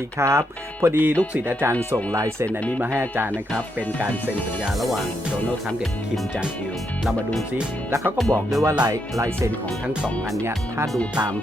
ดีครับ พอดีลูกศิษย์อาจารย์ส่งลายเซ็นอันนี้มาให้อาจารย์นะครับ เป็นการเซ็นสัญญาระหว่างโดนัลด์ทรัมป์กับคิมจางอิลเรามาดูซิแล้วเขาก็บอกด้วยว่าลายลายเซ็นของทั้งสองอันเนี้ยถ้าดูตาม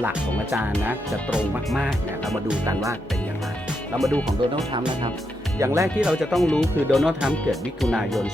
หลักของอาจารย์นะจะตรงมากๆเนี่ยเรามาดูกันว่าเป็นอย่างไรเรามาดูของโดนัลด์ทรัมป์นะครับอย่างแรกที่เราจะต้องรู้คือโดนัลด์ทรัมป์เกิดมิถุนายน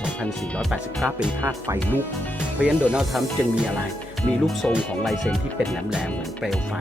2489 เป็นธาตุไฟลุก เพราะฉะนั้นโดนัลด์ทรัมป์จึงมีอะไร มีรูปทรงของลายเซ็นที่เป็นแหลมๆเหมือนเปลวไฟ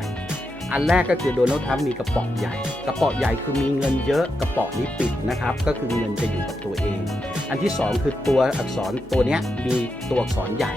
อันแรกก็คือโดนัลด์ทรัมป์มีกระป๋องใหญ่ กระป๋อใหญ่คือมีเงินเยอะกระป๋อนี้ปิดนะครับ ก็คือเงินจะอยู่กับตัวเอง อันที่สองคือตัวอักษรตัวนี้มีตัวอักษรใหญ่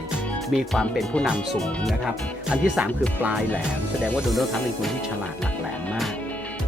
มีความเป็นผู้นำสูงนะครับ อันที่ 3 คือปลายแหลม แสดงว่าโดนัลด์ทรัมป์เป็นคนที่ฉลาดหลักแหลมมาก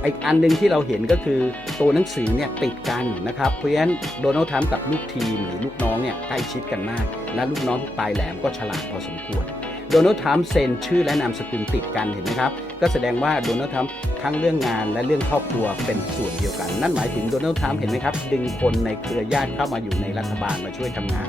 อีกอันหนึ่งที่เราเห็นก็คือตัวหนังสือเนี่ยติดกันนะครับ เพราะฉะนั้นโดนัลด์ทรัมป์กับลูกทีมหรือลูกน้องเนี่ยใกล้ชิดกันมาก และลูกน้องปลายแหลมก็ฉลาดพอสมควร โดนัลด์ทรัมป์เซ็นชื่อและนามสกุลติดกันเห็นไหมครับ ก็แสดงว่าโดนัลด์ทรัมป์ทั้งเรื่องงานและเรื่องครอบครัวเป็นส่วนเดียวกัน นั่นหมายถึงโดนัลด์ทรัมป์เห็นไหมครับ ดึงคนในเครือญาติเข้ามาอยู่ในรัฐบาลมาช่วยทำงาน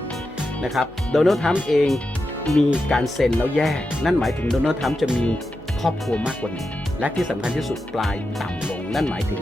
นะครับโดนัลด์ทรัมป์เองมีการเซ็นแล้วแย่นั่นหมายถึงโดนัลด์ทรัมป์จะมีครอบครัวมากกว่านี้และที่สำคัญที่สุดปลายต่ำลง นั่นหมายถึง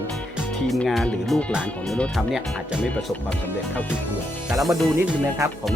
ทีมงานหรือลูกหลานของโดนัลด์ทรัมป์เนี่ยอาจจะไม่ประสบความสำเร็จเท่าที่ควรแต่เรามาดูนิดนึงนะครับของ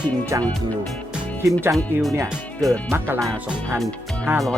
คิมจังอิล คิมจังอิลเนี่ยเกิดมกรา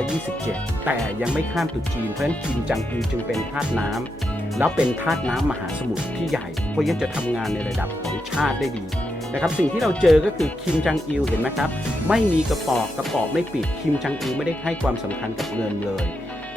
2527 แต่ยังไม่ข้ามตุจีน เพราะฉะนั้นคิมจังอิลจึงเป็นธาตุน้ำแล้วเป็นธาตุน้ำมหาสมุทรที่ใหญ่ เพราะยังจะทำงานในระดับของชาติได้ดีนะครับสิ่งที่เราเจอก็คือคิมจังอิลเห็นไหมครับ ไม่มีกระปอกกระปอกไม่ปิดคิมจังอิลไม่ได้ให้ความสำคัญกับเงินเลย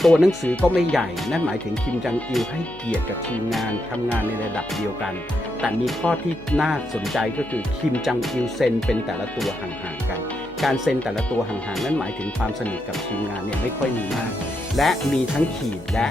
ตัวหนังสือก็ไม่ใหญ่ นั่นหมายถึงคิมจังอิลให้เกียรติกับทีมงานทำงานในระดับเดียวกัน แต่มีข้อที่น่าสนใจก็คือคิมจังอิลเซ็นเป็นแต่ละตัวห่างๆกัน การเซ็นแต่ละตัวห่างๆ นั่นหมายถึงความสนิทกับทีมงานเนี่ยไม่ค่อยมีมาก และมีทั้งขีดและ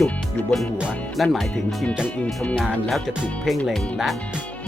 จุดอยู่บนหัว นั่นหมายถึงคิมจังอิลทำงาน แล้วจะถูกเพ่งเล็งและ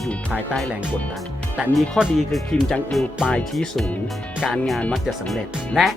อยู่ภายใต้แรงกดดันแต่มีข้อดีคือคิมจังอิลปลายชี้สูง การงานมักจะสำเร็จและ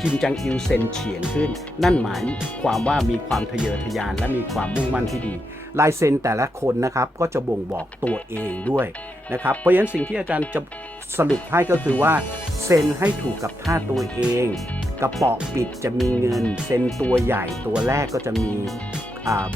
คิมจังอิลเซ็นเฉียงขึ้น นั่นหมายความว่ามีความทะเยอทะยานและมีความมุ่งมั่นที่ดี ลายเซ็นแต่ละคนนะครับก็จะบ่งบอกตัวเองด้วยนะครับเพราะฉะนั้นสิ่งที่อาจารย์จะสรุปให้ก็คือว่าเซ็นให้ถูกกับท่าตัวเอง กระเป๋อปิดจะมีเงิน เซ็นตัวใหญ่ตัวแรกก็จะมี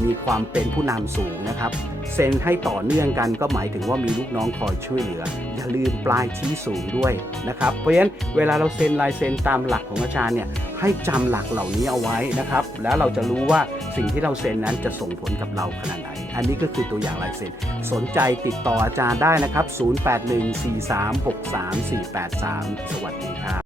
มีความเป็นผู้นำสูงนะครับ เซ็นให้ต่อเนื่องกันก็หมายถึงว่ามีลูกน้องคอยช่วยเหลือ อย่าลืมปลายชี้สูงด้วยนะครับ เพราะฉะนั้นเวลาเราเซ็นลายเซ็นตามหลักของอาจารย์เนี่ยให้จำหลักเหล่านี้เอาไว้นะครับ แล้วเราจะรู้ว่าสิ่งที่เราเซ็นนั้นจะส่งผลกับเราขนาดไหน อันนี้ก็คือตัวอย่างลายเซ็น สนใจติดต่ออาจารย์ได้นะครับ 0814363483 สวัสดีครับ